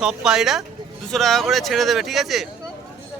সব পায়রা দুশো টাকা করে ছেড়ে দেবে, ঠিক আছে?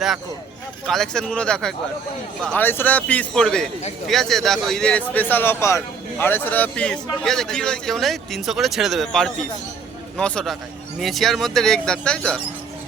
দেখো, কালেকশনগুলো দেখো একবার। আড়াইশো টাকা পিস পড়বে, ঠিক আছে? দেখো, ঈদের স্পেশাল অফার আড়াইশো টাকা পিস ঠিক আছে? কি কেউ নেই, তিনশো করে ছেড়ে দেবে পার পিস নশো টাকায়। মেচিয়ার মধ্যে রেক দাঁত তাই তো?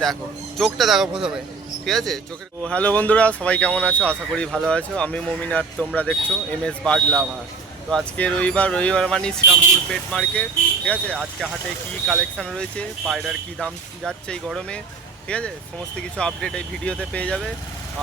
দেখো, চোখটা দেখো প্রথমে, ঠিক আছে? চোখের ও হ্যালো বন্ধুরা, সবাই কেমন আছো? আশা করি ভালো আছো। আমি মমিন আর তোমরা দেখছ এম এস বার্ড লাভার তো আজকে রবিবার রবিবার মানে শ্রীরামপুর পেট মার্কেট ঠিক আছে? আজকে হাটে কি কালেকশন রয়েছে পায়রার কি দাম যাচ্ছে এই গরমে ঠিক আছে? সমস্ত কিছু আপডেট এই ভিডিওতে পেয়ে যাবে।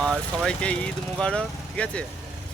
আর সবাইকে ঈদ মুবারক ঠিক আছে?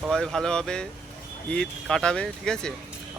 সবাই ভালোভাবে ঈদ কাটাবে ঠিক আছে?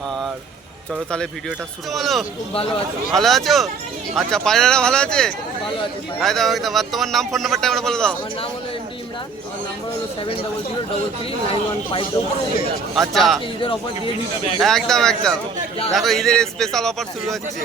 আর চলো তাহলে ভিডিওটা শুরু করো। ভালো আছে। ভালো আছো? আচ্ছা পায়রারা ভালো আছে? ভালো একদম একদম আর তোমার নাম ফোন নাম্বারটা আমরা বলে দাও। নাম হলো আচ্ছা। একদম একদম। দেখো ঈদের স্পেশাল অফার শুরু হচ্ছে।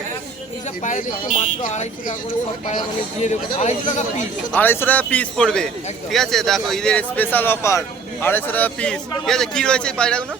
আড়াইশো টাকা মানে পিস পিস পড়বে। ঠিক আছে দেখো ঈদের স্পেশাল অফার আড়াইশো টাকা পিস ঠিক আছে কি রয়েছে এই পায়রাগুলো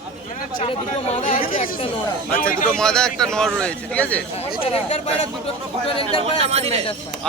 আচ্ছা দুটো মাদা একটা নর রয়েছে ঠিক আছে?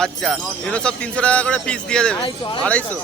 আচ্ছা এগুলো সব তিনশো টাকা করে পিস দিয়ে দেবে। আড়াইশো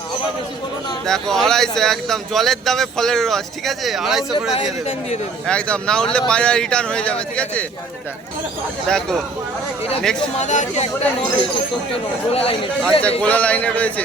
দেখো আড়াইশো একদম জলের দামে ফলের রস ঠিক আছে? আড়াইশো করে দিয়ে দেবে। একদম না উঠলে পায়রা রিটার্ন হয়ে যাবে ঠিক আছে? দেখ- আচ্ছা গোলা লাইনে রয়েছে।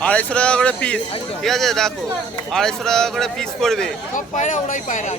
আড়াইশো টাকা করে পিস ঠিক আছে? দেখো আড়াইশো টাকা করে পিস পড়বে।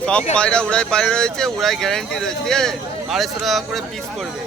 সব পায়রা উড়াই পায়রা রয়েছে উড়াই গ্যারান্টি রয়েছে ঠিক আছে? আড়াইশো টাকা করে পিস পড়বে।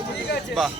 বাহ।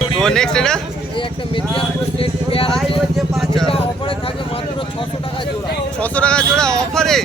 তো নেক্সট এটা? এই একটা মিডিয়াম সেট পেয়ার আছে। আচ্ছা। এটা অফারে থাকবে মাত্র 600 টাকা জোড়া। ছশো টাকা জোড়া অফারে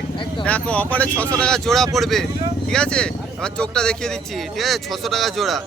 দেখো অফারে ছশো টাকা জোড়া পড়বে। ঠিক আছে? আমার চোখটা দেখিয়ে দিচ্ছি। ঠিক আছে? ছশো টাকা জোড়া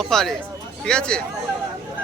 অফারে ঠিক আছে?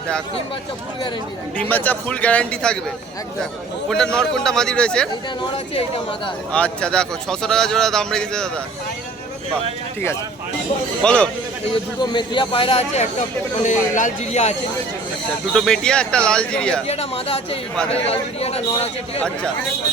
দেখো। ডিম বাচ্চা ফুল গ্যারান্টি ডিম বাচ্চা ফুল গ্যারান্টি থাকবে। একদম। কোনটা নর কোনটা মাদি রয়েছে? এইটা নর আছে এইটা মাদা আচ্ছা দেখো ছশো টাকা জোড়া দাম রেখেছে দাদা। ঠিক আছে। বলো। এই যে দুটো মেটিয়া পায়রা আছে একটা মানে লাল জিরিয়া আছে। আচ্ছা দুটো মেটিয়া একটা লাল জিরিয়া। মেটিয়াটা মাদা আছে মাদা। লাল জিরিয়াটা নর আছে ঠিক আছে। আচ্ছা।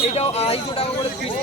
এটাও আড়াইশো টাকা করে পিস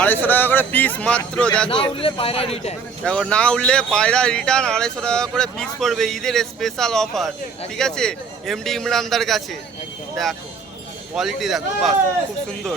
আড়াইশো টাকা করে পিস মাত্র না দেখো। উঠলে পায়রা রিটার্ন দেখো না উঠলে পায়রা রিটার্ন আড়াইশো টাকা করে পিস পড়বে। ঈদের স্পেশাল অফার ঠিক আছে? এমডি ইমরানদার কাছে। দেখো। কোয়ালিটি দেখো বাহ খুব সুন্দর।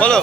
বলো।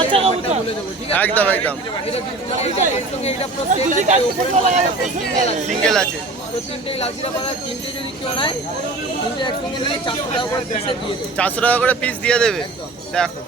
আছে? একদম একদম। কিন্তু মানে আছে সিঙ্গেল সিঙ্গেল চারশো টাকা করে পিসে দিয়ে দেবে। দেখো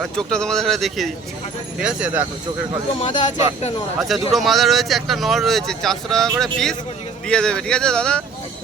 আর চোখটা তোমাদের এখানে দেখিয়ে দিচ্ছি। ঠিক আছে? দেখো চোখের কথা মাদা আছে একটা নড়া আচ্ছা দুটো মাদা রয়েছে একটা নর রয়েছে। চারশো টাকা করে পিস দিয়ে দেবে ঠিক আছে দাদা?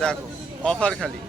দেখো অফার খালি।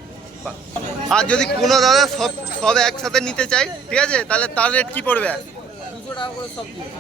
আর যদি কোনো দাদা সব সব একসাথে নিতে চাই ঠিক আছে তাহলে তার রেট কি পড়বে?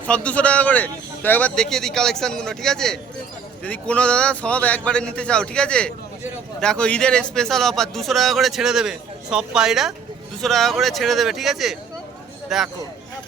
সব দুশো টাকা করে? তো একবার দেখিয়ে দিই কালেকশনগুলো ঠিক আছে? যদি কোনো দাদা সব একবারে নিতে চাও ঠিক আছে? দেখো ঈদের স্পেশাল অফার দুশো টাকা করে ছেড়ে দেবে। সব পায়রা দুশো টাকা করে ছেড়ে দেবে ঠিক আছে? দেখো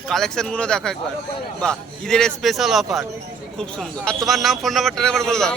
কালেকশনগুলো দেখো একবার। বাহ ঈদের স্পেশাল অফার খুব সুন্দর। আর তোমার নাম ফোন নাম্বারটা একবার বলে দাও।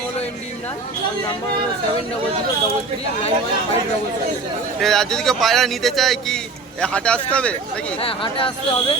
আর যদি কেউ পায়রা নিতে চায় কি এ, হাটে আসতে হবে নাকি? হ্যাঁ হাটে আসতে হবে।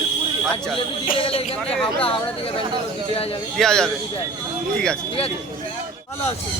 আচ্ছা। দেওয়া যাবে। ঠিক আছে। ঠিক আছে।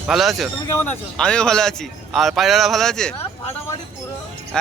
ভালো আছো? তুমি কেমন আছো? আমিও ভালো আছি। আর পায়রারা ভালো আছে?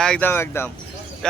একদম একদম।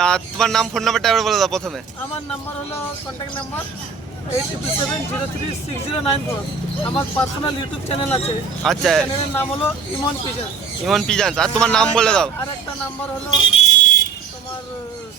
আর তোমার নাম ফোন নাম্বারটা একবার বলে দাও প্রথমে। আমার নাম্বার হলো contact number eight triple seven zero three six zero nine four আমার পার্সোনাল ইউটিউব চ্যানেল আছে। আচ্ছা। চ্যানেলের নাম হলো ইমন পিজন ইমন আর তোমার নাম বলে দাও। আর একটা নাম্বার হলো তোমার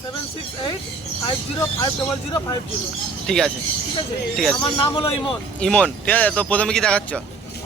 seven six eight five zero five double zero five zero ঠিক আছে। ঠিক আছে? ঠিক আছে। আমার নাম হলো ইমন। ইমন। ঠিক আছে তো প্রথমে কি দেখাচ্ছ?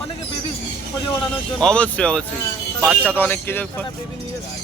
অনেকে বেবি খোঁজে ওড়ানোর জন্য। অবশ্যই অবশ্যই। বাচ্চা তো অনেক কিছু।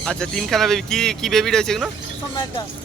আচ্ছা তিনখানা বেবি কি কি বেবি রয়েছে এগুলো?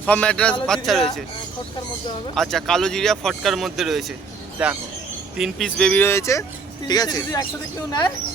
সব ম্যাড্রাস বাচ্চা রয়েছে। আচ্ছা কালো জিরিয়া ফটকার মধ্যে রয়েছে। দেখো, তিন পিস বেবি রয়েছে, ঠিক আছে?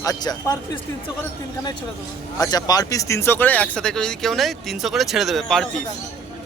আচ্ছা। পার পিস তিনশো করে তিনখানায় ছেড়ে দেবো আচ্ছা পার পিস তিনশো করে, একসাথে যদি কেউ নেয়, তিনশো করে ছেড়ে দেবে পার পিস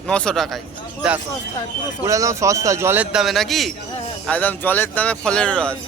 নশো টাকায়। দেখো, পুরো একদম সস্তা, জলের দামে নাকি? একদম জলের দামে ফলের রস।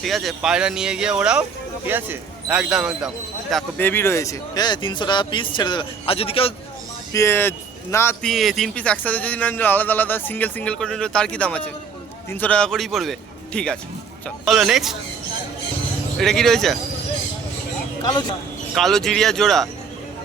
ঠিক আছে, পায়রা নিয়ে গিয়ে ওরাও ঠিক আছে? একদম একদম। দেখো বেবি রয়েছে ঠিক আছে? তিনশো টাকা পিস ছেড়ে দেবে। আর যদি কেউ না তিন পিস একসাথে যদি না নিল আলাদা আলাদা সিঙ্গেল সিঙ্গেল করে নিল তার কি দাম আছে? তিনশো টাকা করেই পড়বে। ঠিক আছে চল। চলো নেক্সট এটা কি রয়েছে? কালো কালো জিরিয়া জোড়া।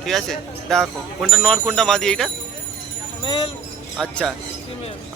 ঠিক আছে? দেখো কোনটা নর কোনটা মাদি মেল আচ্ছা।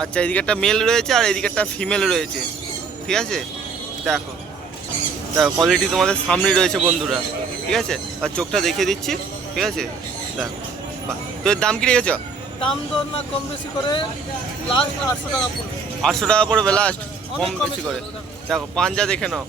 আচ্ছা এদিকে একটা মেল রয়েছে আর এদিকে একটা ফিমেল রয়েছে। ঠিক আছে? দেখো কোয়ালিটি তোমাদের সামনেই রয়েছে বন্ধুরা ঠিক আছে? আর চোখটা দেখিয়ে দিচ্ছি ঠিক আছে? দেখো বাহ। তোর দাম কি রেখেছ? দাম দর না কম বেশি করে লাস্ট আটশো টাকা পড়বে। আটশো টাকা পড়বে লাস্ট কম বেশি করে। দেখো। পাঞ্জা দেখে নাও।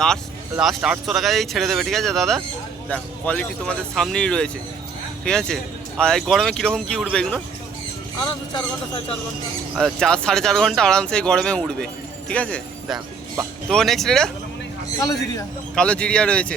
লাস্ট লাস্ট আটশো টাকায় ছেড়ে দেবে ঠিক আছে দাদা? দেখো কোয়ালিটি তোমাদের সামনেই রয়েছে ঠিক আছে? আর এই গরমে কীরকম কী উঠবে এগুলো? চার সাড়ে চার ঘণ্টা। আর চার সাড়ে চার ঘণ্টা আরামসে গরমে উঠবে ঠিক আছে? দেখো বাহ। তো নেক্সট এটা কালো জিরিয়া। কালো জিরিয়া রয়েছে।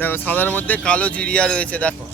দেখো সাদার মধ্যে কালো জিরিয়া রয়েছে দেখো।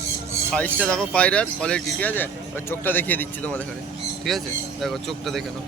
সাইজটা দেখো পায়রার কোয়ালিটি ঠিক আছে? আর চোখটা দেখিয়ে দিচ্ছি তোমাদের এখানে ঠিক আছে? দেখো চোখটা দেখে নাও।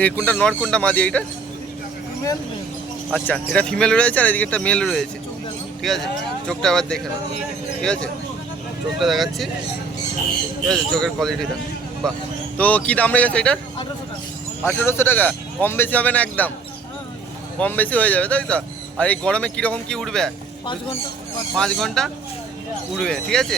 এই কোনটা নর কোনটা মাদি এইটা আচ্ছা এটা ফিমেল রয়েছে আর এদিকে একটা মেল রয়েছে। ঠিক আছে? চোখটা আবার দেখে নাও ঠিক আছে? চোখটা দেখাচ্ছি। ঠিক আছে চোখের কোয়ালিটি দেখ বাহ। তো কী দাম রেখেছে এটার? আঠেরোশো টাকা। কম বেশি হবে না একদম? কম বেশি হয়ে যাবে তাই তো? আর এই গরমে কীরকম কি উঠবে? পাঁচ ঘণ্টা। পাঁচ ঘণ্টা উড়বে ঠিক আছে?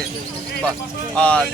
বাহ। আর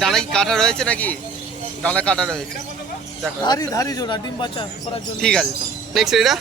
ডানা কি কাটা রয়েছে নাকি? ডানা কাটা রয়েছে। দেখো। ধারি ধারি জোড়া ডিম বাচ্চা করার জন্য। ঠিক আছে নেক্সট এটা?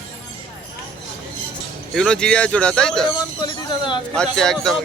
এগুলো জিরিয়া জোড়া তাই তো? আচ্ছা, একদম,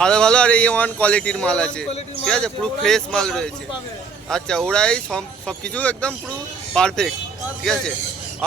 ভালো ভালো আর এই ওয়ান কোয়ালিটির মাল আছে। ঠিক আছে আছে, পুরো ফ্রেশ মাল রয়েছে। আচ্ছা ওরাই সব সব কিছু একদম পুরো পারফেক্ট ঠিক আছে?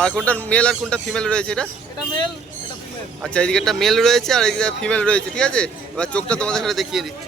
আর কোনটা মেল আর কোনটা ফিমেল রয়েছে এটা? এটা মেল এটা ফিমেল আচ্ছা এদিকে একটা মেল রয়েছে আর এদিকে ফিমেল রয়েছে ঠিক আছে? এবার চোখটা তোমাদের এখানে দেখিয়ে দিচ্ছি।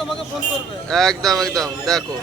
তোমাকে ফোন করবে। একদম একদম দেখো।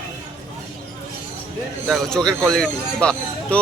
দেখো চোখের কোয়ালিটি বাহ। তো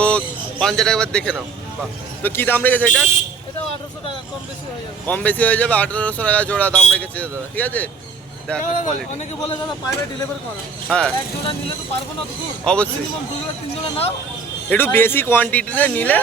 পাঞ্জাটা একবার দেখে নাও বাহ। তো কি দাম রেখেছে এটা? কম বেশি হয়ে যাবে। কম বেশি হয়ে যাবে আঠারোশো টাকা জোড়া দাম রেখেছে দাদা ঠিক আছে? দেখো কোয়ালিটি অনেকে বলে দাদা পাইরে ডেলিভারি করা। হ্যাঁ। এক জোড়া নিলে তো পারব না তো দূর অবশ্যই। একটু বেশি কোয়ান্টিটিতে নিলে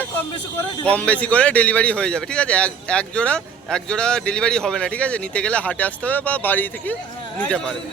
কম বেশি করে ডেলিভারি হয়ে। যাবে ঠিক আছে? এক এক জোড়া এক জোড়া ডেলিভারি হবে না ঠিক আছে? নিতে গেলে হাটে আসতে হবে বা বাড়ি থেকে হ্যাঁ, নিতে পারবে।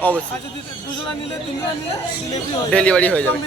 অবশ্যই। ডেলিভারি হয়ে যাবে।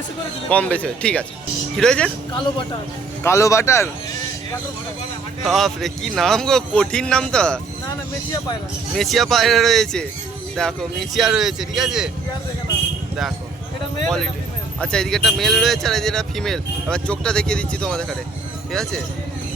কম বেশি হয়ে- ঠিক আছে। কি রয়েছে? কালো বাটার কালো বাটার বাপরে কি নাম গো? কঠিন নাম তো মেসিয়া পায়রা। রয়েছে। দেখো মেসিয়া রয়েছে ঠিক আছে? দেখো কোয়ালিটি আচ্ছা এদিকে একটা মেল রয়েছে আর এদিকে একটা ফিমেল এবার চোখটা দেখিয়ে দিচ্ছি তোমাদের এখানে ঠিক আছে?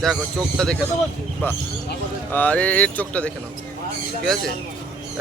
দেখো চোখটা দেখে নাও। বাহ। আর এর চোখটা দেখে নাও। ঠিক আছে?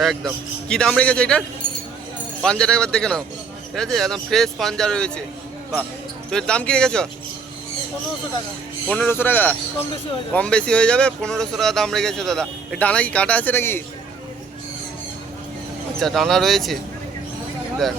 একদম। কি দাম রেখেছে এটার? পাঞ্জাটা একবার দেখে নাও। ঠিক আছে? একদম ফ্রেশ পাঞ্জা রয়েছে। বাহ। তো এর দাম কি রেখেছ? পনেরোশো টাকা। কম বেশি হয়ে যাবে? পনেরোশো টাকা দাম রেখেছে দাদা। এ ডানা কি কাটা আছে নাকি? আচ্ছা ডানা রয়েছে। দেখ।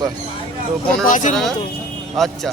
বাহ। তো পনেরোশো টাকা? আচ্ছা।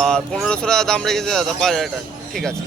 আর পনেরোশো টাকা দাম রেখেছে দাদা পায়রাটা ঠিক আছে।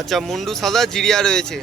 আচ্ছা মুন্ডু সাদা জিরিয়া রয়েছে।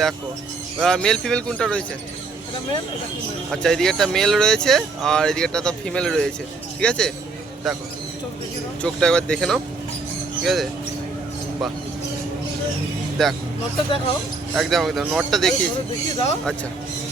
দেখো। মেল ফিমেল কোনটা রয়েছে? এটা এটা আচ্ছা এদিকে একটা মেল রয়েছে আর এদিকে একটা তো ফিমেল রয়েছে। ঠিক আছে? দেখো। চোখটা একবার দেখে নাও। ঠিক আছে? বাহ। দেখ। নোটটা দেখাও। একদম একদম। নটটা দেখি আচ্ছা।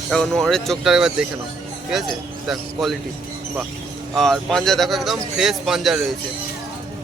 দেখো নরের চোখটা একবার দেখে নাও। ঠিক আছে? দেখো কোয়ালিটি বাহ। আর পাঞ্জা দেখো একদম ফ্রেশ পাঞ্জা রয়েছে।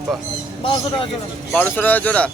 বাহ। বারোশো টাকা জোড়া। বারোশো টাকা জোড়া?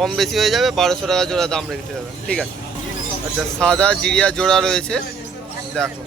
কম বেশি হয়ে যাবে। যাবে বারোশো টাকা জোড়া দাম রেখেছে দাদা ঠিক আছে। আচ্ছা সাদা জিরিয়া জোড়া রয়েছে। দেখো।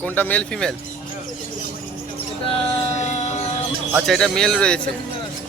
কোনটা মেল ফিমেল আচ্ছা এটা মেল রয়েছে।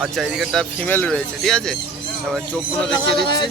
আচ্ছা এদিকে একটা ফিমেল রয়েছে। ঠিক আছে? এবার চোখগুলো দেখিয়ে দিচ্ছি।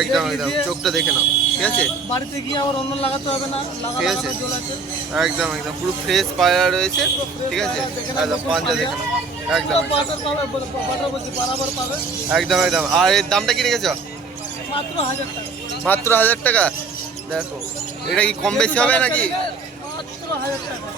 একদম একদম। চোখটা দেখে নাও। ঠিক আছে? বাড়িতে গিয়ে আবার অন্য লাগাতে হবে না ঠিক আছে। একদম একদম। পুরো ফ্রেশ পায়রা রয়েছে ঠিক আছে? একদম পাঞ্জা দেখে নাও একদম একদম। একদম আর এর দামটা কি রেখেছ? মাত্র হাজার টাকা। মাত্র হাজার টাকা? দেখো এটা কি কম বেশি হবে নাকি?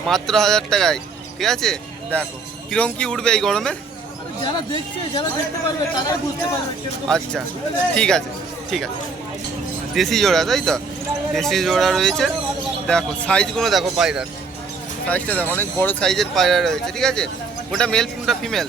মাত্র হাজার টাকায় ঠিক আছে? দেখো কীরকম কি উঠবে এই গরমে? আচ্ছা ঠিক আছে ঠিক আছে। দেশি জোড়া, তাই তো? দেশি জোড়া রয়েছে। দেখো সাইজগুলো দেখো পায়রার। সাইজটা দেখো, অনেক বড় সাইজের পায়রা রয়েছে, ঠিক আছে? ওটা মেল কোনটা ফিমেল।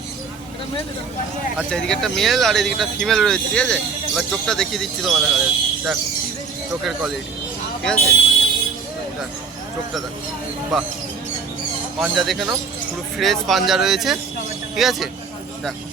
আচ্ছা এদিকে একটা মেল আর এদিকে একটা ফিমেল রয়েছে, ঠিক আছে? এবার চোখটা দেখিয়ে দিচ্ছি তোমাদের কাছে দেখো, চোখের কোয়ালিটি ঠিক আছে? দেখো, চোখটা দেখো। বাহ! পাঞ্জা দেখে নাও, পুরো ফ্রেশ পাঞ্জা রয়েছে, ঠিক আছে? দেখো,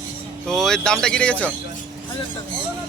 তো এর দামটা কি রেখেছো?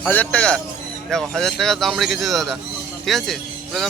হাজার টাকা। দেখো হাজার টাকা দাম রেখেছে দাদা ঠিক আছে?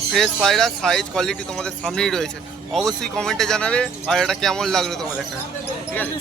ফ্রেশ পায়রা সাইজ কোয়ালিটি তোমাদের সামনেই রয়েছে। অবশ্যই কমেন্টে জানাবে আর এটা কেমন লাগল তোমাদের কাছে ঠিক আছে?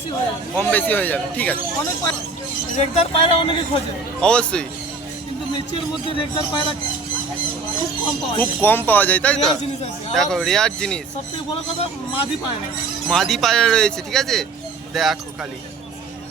কম বেশি হয়ে যাবে ঠিক আছে? রেগদার পায়রা অনেকে খোঁজে। অবশ্যই। কিন্তু মেচির মধ্যে রেগদার পায়রা খুব কম পাওয়া যায়। তাই তো। দেখো রেয়ার জিনিস। সব বড় কথা মাদি পায়রা। মাদি পায়রা রয়েছে ঠিক আছে? দেখো খালি।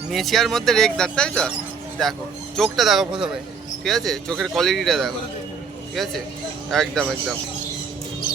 মেছিয়ার মধ্যে রেখদার তাই তো? দেখো চোখটা দেখো প্রথমে। ঠিক আছে? চোখের কোয়ালিটিটা দেখো। ঠিক আছে? একদম একদম।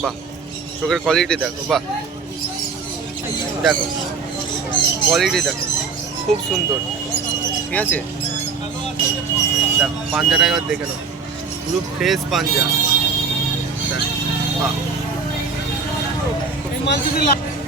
বাহ চোখের কোয়ালিটি দেখো বাহ। দেখো কোয়ালিটি দেখো খুব সুন্দর। ঠিক আছে? দেখো পাঞ্জাটা একবার দেখে নাও। পুরো ফ্রেশ পাঞ্জা। দেখো বাহ।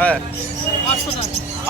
হ্যাঁ।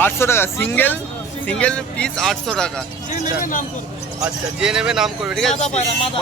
আটশো টাকা। সিঙ্গেল সিঙ্গেল পিস আটশো টাকা। আচ্ছা যে নেবে নাম করবে ঠিক আছে।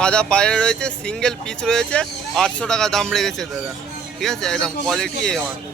মাদা পায়রা রয়েছে সিঙ্গেল পিস রয়েছে আটশো টাকা দাম রেখেছে দাদা। ঠিক আছে? একদম কোয়ালিটি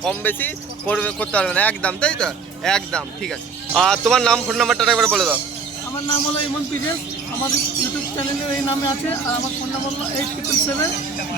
কম বেশি করবে করতে পারবে না। একদম তাই তো? একদম ঠিক আছে। আর তোমার নাম ফোন নাম্বারটা একবার বলে দাও। আমার নাম হলো ইমন পিজেস আমার ইউটিউব চ্যানেলে এই নামে আছে। আর আমার ফোন নাম্বার হলো eight triple seven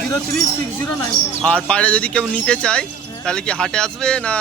zero three six zero nine আর পায়রা যদি কেউ নিতে চায় তাহলে কি হাটে আসবে না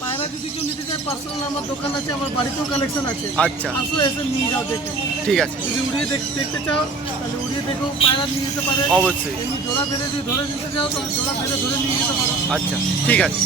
পায়রা যদি কেউ নিতে চায় পার্সোনাল আমার দোকান আছে আমার বাড়িতেও কালেকশন আছে। আচ্ছা। আসো এসে নিয়ে যাও দেখে। ঠিক আছে। যদি উড়িয়ে দেখ- দেখতে চাও তাহলে উড়িয়ে দেখেও পায়রা নিয়ে যেতে পারে। অবশ্যই। এমনি জোড়া বেঁধে যদি ধরে নিতে চাও তাহলে জোড়া বেঁধে ধরে নিয়ে যেতে পারো। আচ্ছা ঠিক আছে।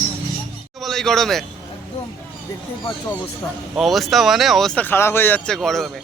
বলো এই গরমে? একদম দেখতেই পাচ্ছ অবস্থা। অবস্থা মানে অবস্থা খারাপ হয়ে যাচ্ছে গরমে।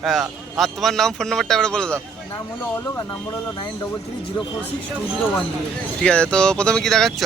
হ্যাঁ আর তোমার নাম ফোন নাম্বারটা একবার বলে দাও। নাম হলো অলোক আর নাম্বার হলো nine double three zero four six two zero one zero ঠিক আছে তো প্রথমে কি দেখাচ্ছ?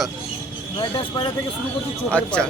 থেকে শুরু করছি আচ্ছা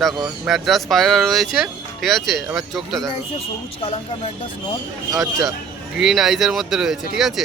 দেখো ম্যাড্রাস পায়রা রয়েছে ঠিক আছে? আবার চোখটা দেখো। সবুজ কালাঙ্কা ম্যাডাস নন। আচ্ছা গ্রিন আইজের মধ্যে রয়েছে ঠিক আছে?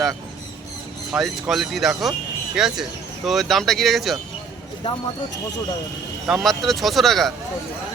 দেখো সাইজ কোয়ালিটি দেখো ঠিক আছে? তো দামটা কি রেখেছো? দাম মাত্র ছশো টাকা। দাম মাত্র ছশো টাকা?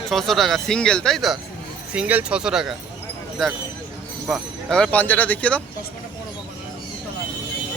ছশো। টাকা সিঙ্গেল তাই তো? সিঙ্গেল ছশো টাকা। দেখো বাহ এবার পাঞ্জাটা দেখিয়ে দাও।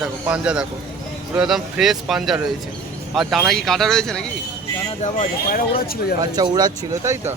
দেখো পাঞ্জা দেখো পুরো একদম ফ্রেশ পাঞ্জা রয়েছে। আর ডানা কি কাটা রয়েছে নাকি? দানা দেওয়া আছে পায়রা ওড়াচ্ছিল আচ্ছা উড়াচ্ছিল তাই তো?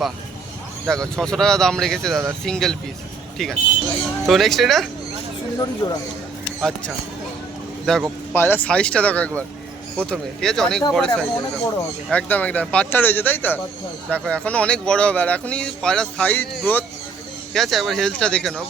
বাহ। দেখো ছশো টাকা দাম রেখেছে দাদা সিঙ্গেল পিস ঠিক আছে। তো নেক্সট এটা? সুন্দরী জোড়া। আচ্ছা। দেখো পায়রা সাইজটা দেখো একবার প্রথমে। ঠিক আছে অনেক বড় সাইজ একদম একদম। পাটটা রয়েছে তাই তো? দেখো এখনও অনেক বড় হবে। আর এখনই পায়রার সাইজ গ্রোথ ঠিক আছে? একবার হেলথটা দেখে নাও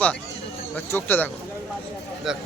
এবার চোখটা দেখো। দেখো।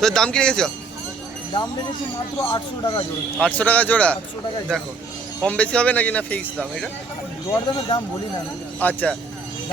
তোর দাম কি রেখেছো? দাম রেখেছি মাত্র আটশো টাকা জোড়া। আটশো টাকা জোড়া? আটশো টাকা দেখো কম বেশি হবে নাকি না ফিক্স দাম এটা? জোয়ার দাম বলি না আচ্ছা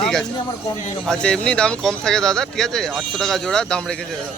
ঠিক আছে। আমার কম আচ্ছা এমনি দাম কম থাকে দাদা ঠিক আছে? আটশো টাকা জোড়া দাম রেখেছে দাদা।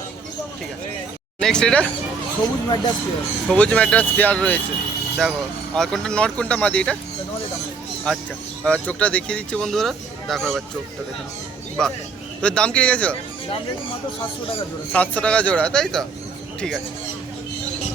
ঠিক আছে। নেক্সট এটা? সবুজ ম্যাডাস পেয়ার। সবুজ ম্যাট্রাস পেয়ার রয়েছে। দেখো আর কোনটা নট কোনটা মাদি এটা? আচ্ছা চোখটা দেখিয়ে দিচ্ছি বন্ধুরা। দেখো এবার চোখটা দেখে। বাহ তোর দাম কি রেখেছো? সাতশো টাকা জোড়া তাই তো? ঠিক আছে।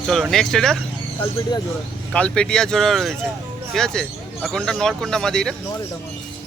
চলো নেক্সট এটা? কালপেটিয়া জোড়া। কালপেটিয়া জোড়া রয়েছে। ঠিক আছে? আর কোনটা? নর কোনটা মাদি এটা?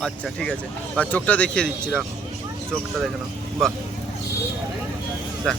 আচ্ছা ঠিক আছে। আর চোখটা দেখিয়ে দিচ্ছি দেখো চোখটা দেখে নাও। বাহ। দেখ।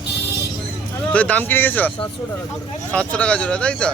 তোর দাম কি রেখেছো? সাতশো টাকা জোড়া। সাতশো টাকা জোড়া তাই তো?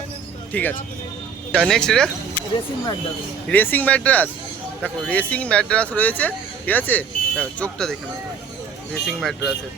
ঠিক আছে। নেক্সট এটা? রেসিং ম্যাডাস রেসিং ম্যাড্রাস দেখো রেসিং ম্যাড্রাস রয়েছে ঠিক আছে? দেখো চোখটা দেখে নাও। রেসিং ম্যাড্রাসের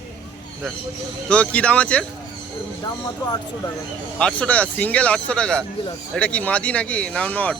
দেখ। তো কী দাম আছে? দাম মাত্র আটশো টাকা। আটশো টাকা সিঙ্গেল আটশো টাকা? এটা কি মাদি নাকি না নট?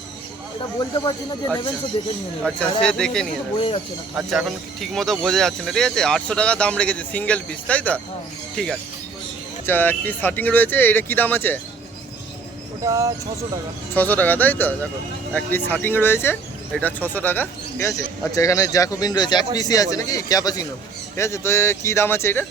এটা বলতে পারছি না যে নেবেন আচ্ছা। সে দেখে নিয়ে নেবেন আচ্ছা, সে দেখে নিয়ে। বোঝা যাচ্ছে না। আচ্ছা এখন ঠিক মতো বোঝা যাচ্ছে না ঠিক আছে? আটশো টাকা দাম রেখেছে সিঙ্গেল পিস তাই তো? হ্যাঁ। ঠিক আছে। আচ্ছা কি শার্টিং রয়েছে এটা কি দাম আছে? ওটা ছশো টাকা। ছশো টাকা তাই তো? দেখো এক পিস শার্টিং রয়েছে এটা ছশো টাকা ঠিক আছে? আচ্ছা এখানে জ্যাকোবিন রয়েছে এক পিসই আছে নাকি? ক্যাপাচিনো ঠিক আছে? তো কি দাম আছে এটা?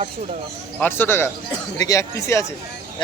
আটশো টাকা। আটশো টাকা? এটা কি এক পিসি আছে?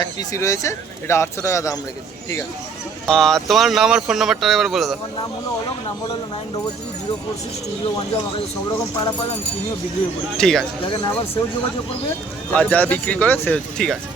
এক পিসি রয়েছে এটা আটশো টাকা দাম রেখেছে ঠিক আছে। আর তোমার নাম আর ফোন নাম্বারটা এবার বলে দাও। আমার নাম হলো অলম নাম্বার হলো nine double three zero four six two zero one আমার কাছে সব রকম পাড়া পাবেন তিনিও বিক্রি করি। ঠিক আছে। যাকে নাম্বার সেও যোগাযোগ করবে আর যারা বিক্রি করে সে ঠিক আছে।